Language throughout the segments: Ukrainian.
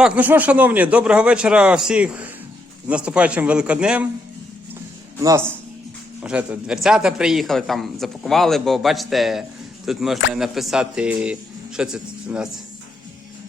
Так, ну що, шановні, доброго вечора всіх з наступаючим великоднем. У нас вже тут дверцята приїхали, там запакували, бо бачите, тут можна написати, що це тут у нас?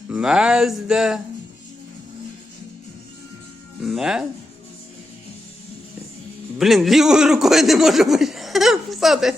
Мазда. Не? Блін, лівою рукою не можу писати.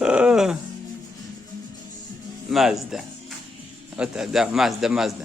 О. Оте, да, Мазда, Мазда.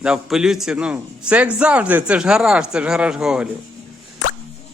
Да, в пилюці, ну, все як завжди, це ж гараж, це ж гараж Гоголів.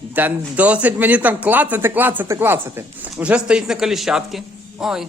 Да досить мені там клацати, клацати, клацати. Уже стоїть на коліщатки. Ой.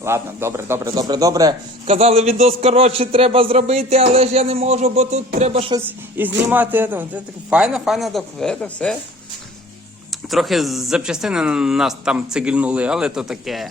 Ладно, добре, добре, добре, добре. Казали, відос коротше треба зробити, але ж я не можу, бо тут треба щось і знімати. Файно, файно, це все. Трохи запчастини нас там цигільнули, але то таке.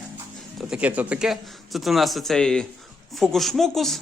То таке, то таке. Тут у нас оцей фокус-шмокус.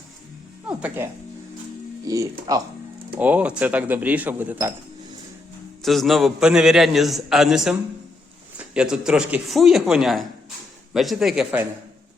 Ну, таке. І. О, о, це так добріше буде так. Тут знову поневіряння з анусом. Я тут трошки фу, як воняє. Бачите, яке файне?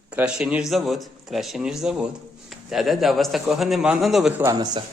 Краще, ніж завод. Краще, ніж завод. Да-да-да, у вас такого нема на нових ланосах.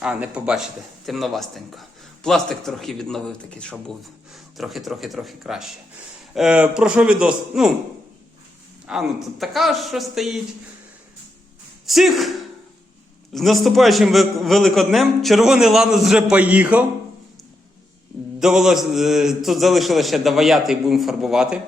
А, не побачите, темновастенько. Пластик трохи відновив такий, щоб був трохи-трохи-трохи краще. Е, про що відос? Ну, а ну тут така що стоїть. Всіх з наступаючим великоднем. Червоний ланос вже поїхав. Довелось, е, тут залишилося ще доваяти і будемо фарбувати.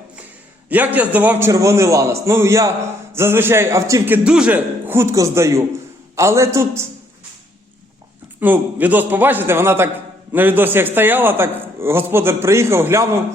Як я здавав червоний ланос? Ну, я зазвичай автівки дуже хутко здаю, але тут ну, відос побачите, вона так на відосі як стояла, так господар приїхав, глянув,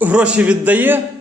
гроші віддає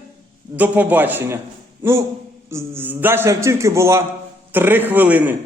до побачення. Ну, здача автівки була 3 хвилини.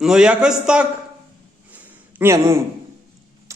Ну, якось так. Ні, ну,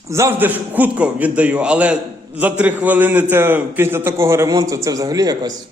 завжди ж хутко віддаю, але за 3 хвилини це після такого ремонту це взагалі якось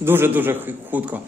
дуже-дуже хутко.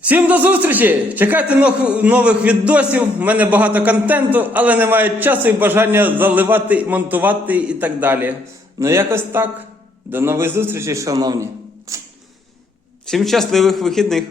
Всім до зустрічі! Чекайте нових відосів. У мене багато контенту, але немає часу і бажання заливати, монтувати і так далі. Ну якось так. До нових зустрічей, шановні. Всім щасливих вихідних.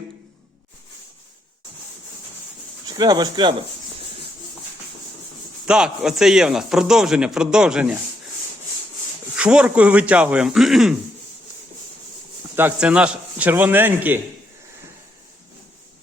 Шкряба, шкряба. Так, оце є в нас. Продовження, продовження. Шворкою витягуємо. так, це наш червоненький.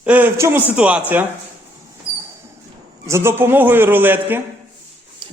Е, в чому ситуація? За допомогою рулетки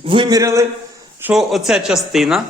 виміряли, що оця частина,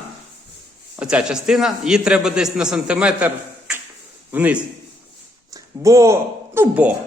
оця частина, її треба десь на сантиметр вниз. Бо, ну бо.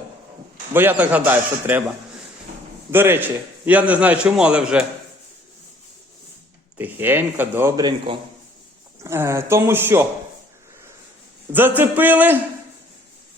Бо я так гадаю, що треба. До речі, я не знаю чому, але вже тихенько, добренько. Е, тому що зацепили,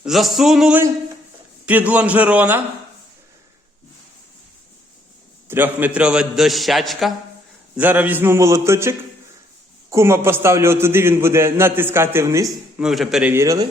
засунули під лонжерона. Трьохметрова дощачка. Зараз візьму молоточок. Кума поставлю туди, він буде натискати вниз. Ми вже перевірили.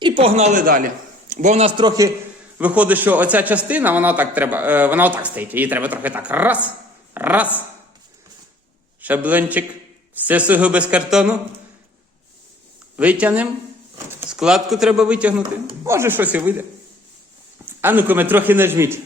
І погнали далі. Бо в нас трохи виходить, що оця частина, вона так треба, е, вона отак стоїть. Її треба трохи так. Раз, раз. Шаблончик. Все суго без картону. Витягнемо. Складку треба витягнути. Може щось і вийде. А ну куме, трохи нажміть.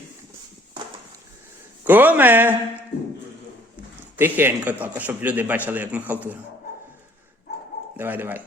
Куме! Тихенько так, щоб люди бачили, як ми халтуємо. Давай, давай.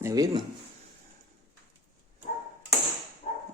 Не видно?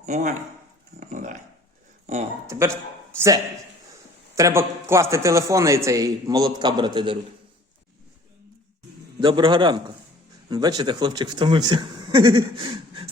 Ой. Ну давай. О, тепер все. Треба класти телефони і цей молотка брати до рук. Доброго ранку. Бачите, хлопчик втомився.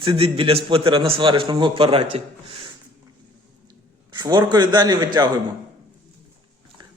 Сидить біля спотера на сварочному апараті. Шворкою далі витягуємо.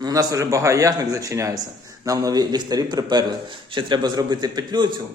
Ну, у нас вже багаяшник зачиняється. Нам нові ліхтарі приперли. Ще треба зробити петлю цю,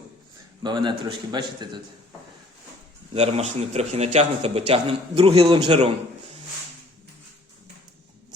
бо вона трошки, бачите, тут. Зараз машину трохи натягнута, бо тягнемо другий лонжерон.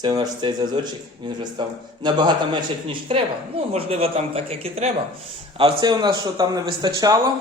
Це наш цей зазорчик, він вже став набагато менше, ніж треба. Ну, можливо, там так, як і треба. А це у нас, що там не вистачало,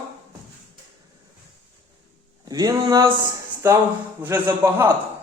він у нас став вже забагато.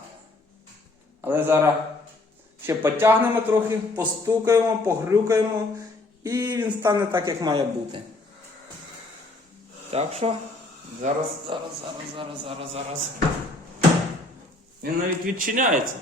Але зараз ще потягнемо трохи, постукаємо, погрюкаємо І він стане так, як має бути. Так що, зараз, зараз, зараз, зараз, зараз, зараз. Він навіть відчиняється.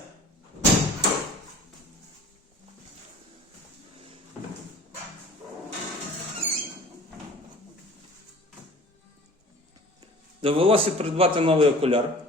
Довелося придбати новий окуляр.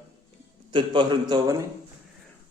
Тут погрунтований.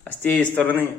А з тієї сторони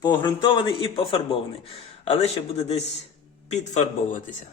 погрунтований і пофарбований. Але ще буде десь підфарбовуватися.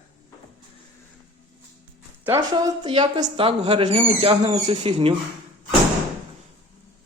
Та що от якось так в гаражі ми тягнемо цю фігню.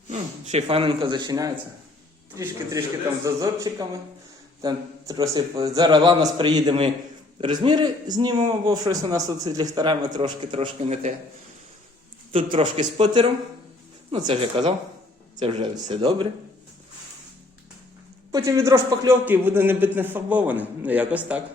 Ну, ще й фаненько зачиняється. Трішки-трішки там з зазорчиками. Там трохи по- зараз Ланос приїде, ми розміри знімемо, бо щось у нас тут з ліхтарами трошки-трошки не те. Тут трошки з потером. Ну, це я казав. Це вже все добре. Потім відро шпакльовки і буде не бити не фарбоване. Ну, якось так.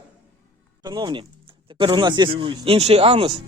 Шановні, тепер у нас є інший анус.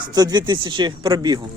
102 тисячі пробігу.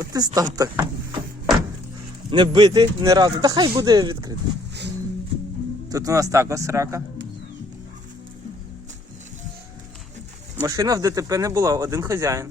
От ти став так. Не бити ні разу. Та хай буде відкритий. Тут у нас також срака. Машина в ДТП не була, один хазяїн.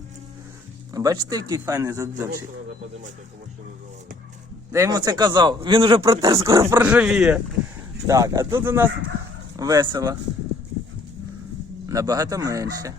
Бачите, який файний задзорчик? Я йому це казав, він уже протер скоро проживіє. Так, а тут у нас весело. Набагато менше.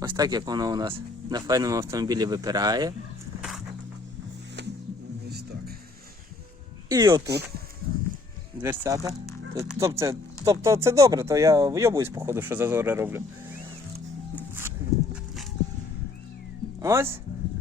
Ось так, як воно у нас на файному автомобілі випирає. Ось так. І отут. Дверцята. Тобто це, тобто це добре, то я вийобуюсь, походу, що зазори роблю. Ось.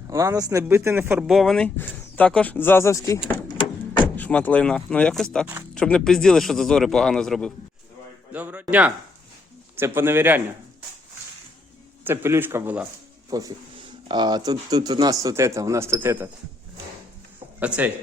Ланос не битий, не фарбований. Також зазовський. Шматлина. Ну якось так. Щоб не пизділи, що зазори погано зробив. Доброго дня! Це поневіряння. Це пилючка була. Пофіг. А тут, тут у нас тут это, у нас тут этот. Оцей.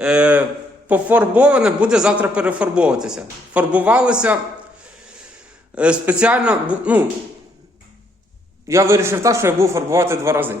Е, пофарбоване буде завтра перефарбовуватися. Фарбувалося е, спеціально. Ну, я вирішив так, що я буду фарбувати два рази.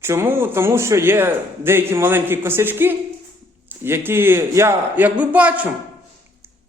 Чому? Тому що є деякі маленькі косячки, які я якби бачу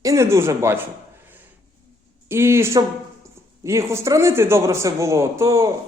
і не дуже бачу. І щоб їх устранити добре все було, то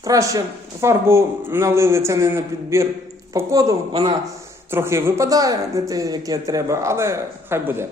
краще фарбу налили це не на підбір по коду. Вона трохи випадає, не те, яке треба, але хай буде.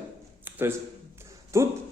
Тобто тут.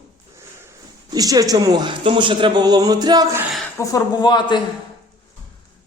І ще чому? Тому що треба було внутряк пофарбувати.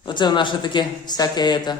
Оце наше таке всяке ета.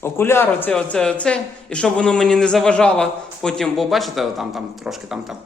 Окуляр, оце, оце, оце. І щоб воно мені не заважало потім, бо бачите, там, там трошки там так.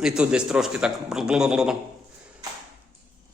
І тут десь трошки так.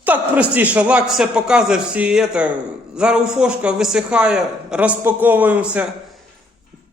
Так простіше, лак все показує, всі це. Зараз уфошка висихає, розпаковуємося,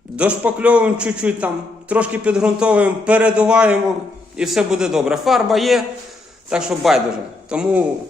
дошпакльовуємо чуть-чуть там, трошки підґрунтовуємо, передуваємо і все буде добре. Фарба є, так що байдуже. Тому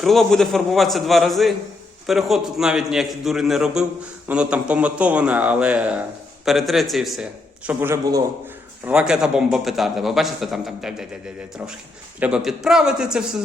крило буде фарбуватися два рази. Переход тут навіть ніякий дури не робив, воно там помотоване, але перетреться і все. Щоб уже було ракета бомба петарда. Ви бачите, там, там де-де-де-де трошки. Треба підправити це все.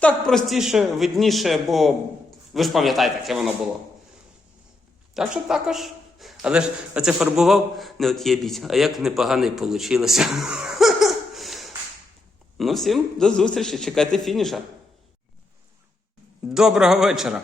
Так простіше, видніше, бо ви ж пам'ятаєте, яке воно було. Так що також. Але ж оце фарбував не от єбіть, а як непогано і вийшло. ну, всім до зустрічі, чекайте фініша. Доброго вечора.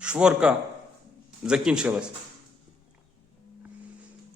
Шворка закінчилась.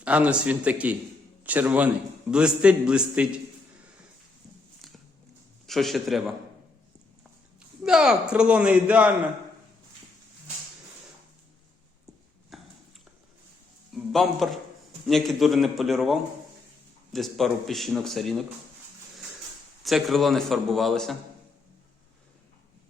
Анус він такий, червоний. Блистить, блистить. Що ще треба? Да, крило не ідеальне. Бампер ніякий дури не полірував. Десь пару піщинок сарінок. Це крило не фарбувалося.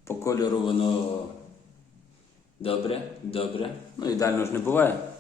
По кольору воно добре, добре. Ну, ідеально ж не буває.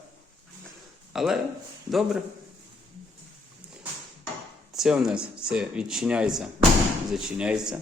Але добре. Це у нас все відчиняється, зачиняється.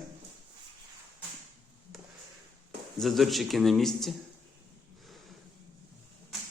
Зазорчики на місці.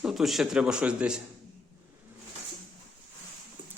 Ну тут ще треба щось десь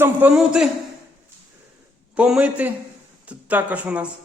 тампанути, помити. Тут також у нас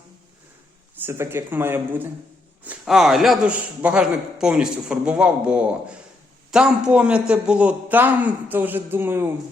все так, як має бути. А, ляду ж багажник повністю фарбував, бо Там пом'яте було, там, то вже думаю.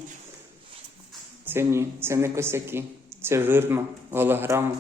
Це ні, це не косяки. Це жирно, голограма.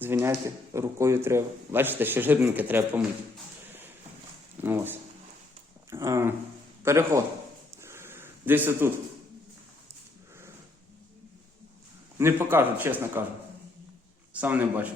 Звиняйте, рукою треба. Бачите, ще жирненьке треба помити. Ну, Ось. Переход. Десь отут. Не покажу, чесно кажу. Сам не бачу.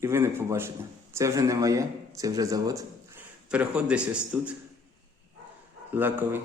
І ви не побачите. Це вже не моє, це вже завод. Переход десь ось тут. Лаковий.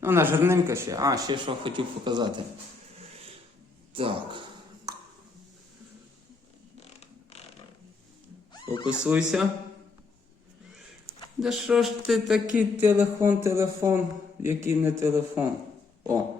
Ну, вона жирненька ще. А, ще що хотів показати. Так. Фокусуйся. Да що ж ти такий телефон, телефон, який не телефон? О.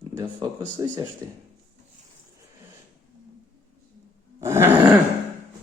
Да фокусуйся ж ти.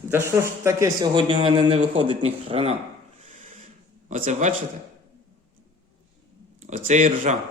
Да що ж таке сьогодні в мене не виходить ні хрена. Оце бачите? Оце і ржа.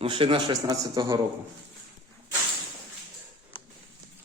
Машина 16-го року.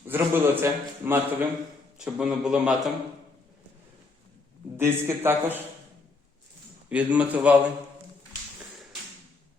Зробили це матовим, щоб воно було матом. Диски також відматували.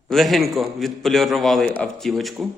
Легенько відполірували автівочку.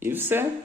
І все.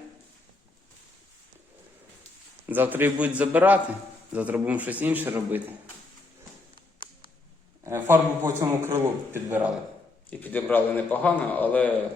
Завтра їх будуть забирати. Завтра будемо щось інше робити. Е, Фарбу по цьому крилу підбирали. І підібрали непогано, але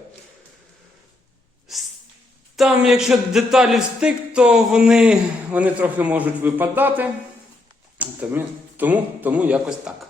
там, якщо деталі встик, то вони, вони трохи можуть випадати. Тому, тому, тому якось так.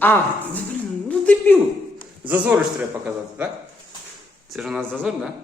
А, ну дебіл. Зазори ж треба показати, так? Це ж у нас зазор, так? Да?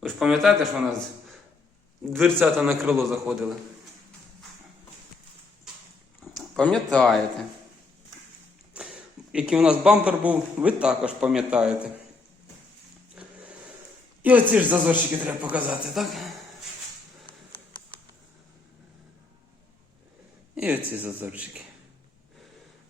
Ви ж пам'ятаєте, що у нас дверцята на крило заходили? Пам'ятаєте. Який у нас бампер був, ви також пам'ятаєте. І оці ж зазорчики треба показати, так? І оці зазорчики.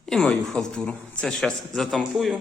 І мою халтуру. Це зараз затампую.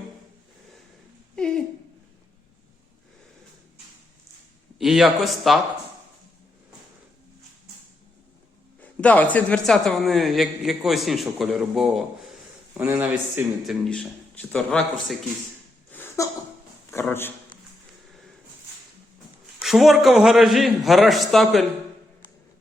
І. І якось так. Да, оці дверцята вони як, якогось іншого кольору, бо вони навіть сильно темніше. Чи то ракурс якийсь. Ну, коротше. Шворка в гаражі, гараж стапель.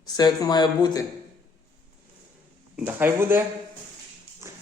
Все як має бути. Да хай буде.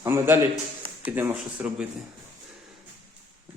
А ми далі підемо щось робити.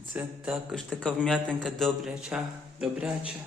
Це також така вм'ятенька добряча, добряча.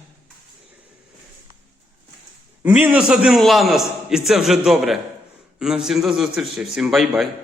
Мінус один ланос, і це вже добре. Ну, всім до зустрічі, всім бай-бай.